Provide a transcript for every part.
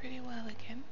pretty well again.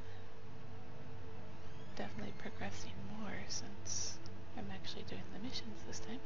Definitely progressing more since I'm actually doing the missions this time.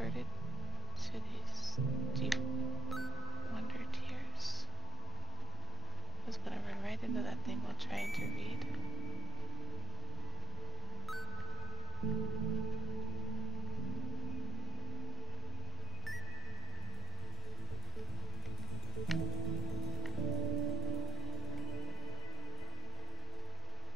deserted cities.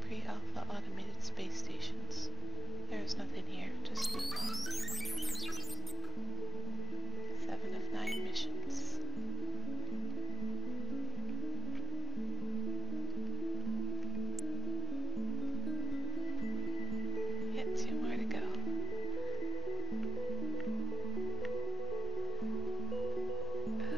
Pre-alpha automated space stations. There is nothing here, just of.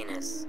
happiness.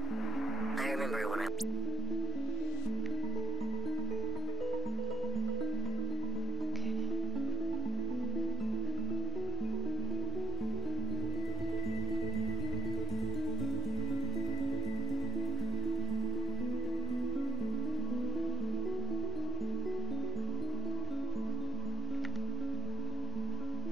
I remember when I...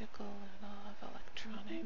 mechanical and I'll have electronic.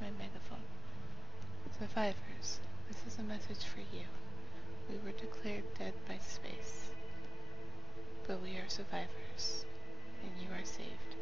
My megaphone? Survivors, this is a message for you. We were declared dead by space. But we are survivors, and you are saved.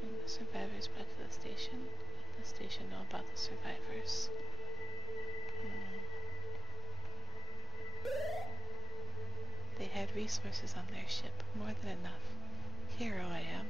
Bring the survivors back to the station. Let the station know about the survivors. Hmm. They had resources on their ship, more than enough. Hero I am.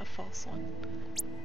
A false one.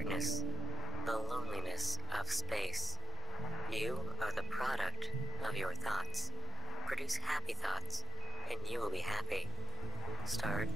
Darkness, the loneliness of space. You are the product of your thoughts. Produce happy thoughts, and you will be happy. Start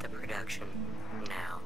the production now.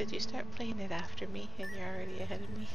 Did you start playing it after me and you're already ahead of me?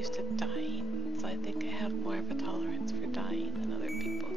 used to dying, so I think I have more of a tolerance for dying than other people.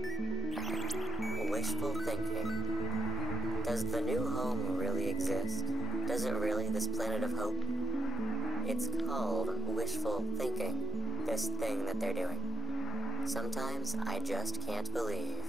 Wishful thinking. Does the new home really exist? Does it really, this planet of hope? It's called wishful thinking, this thing that they're doing. Sometimes I just can't believe.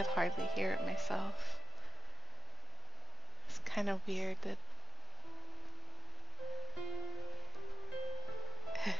Could hardly hear it myself. It's kind of weird that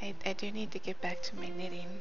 I, I do need to get back to my knitting.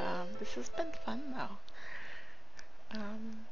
Um, this has been fun though. Um,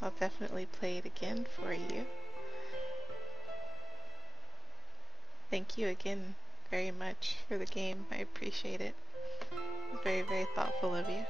I'll definitely play it again for you. Thank you again very much for the game. I appreciate it. Very, very thoughtful of you.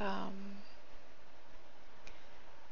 Um,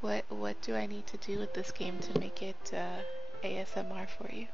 what what do I need to do with this game to make it uh, ASMR for you?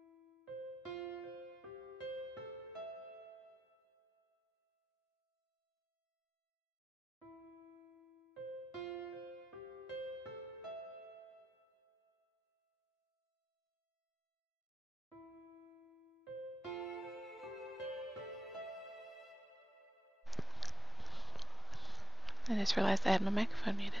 I just realized I had my microphone muted.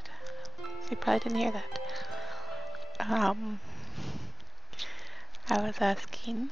You probably didn't hear that. Um, I was asking,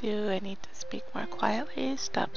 do I need to speak more quietly? Stop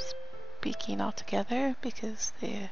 speaking altogether because the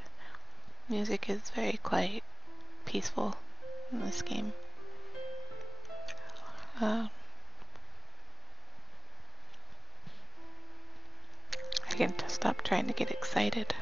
music is very quiet, peaceful in this game. Um, I can stop trying to get excited.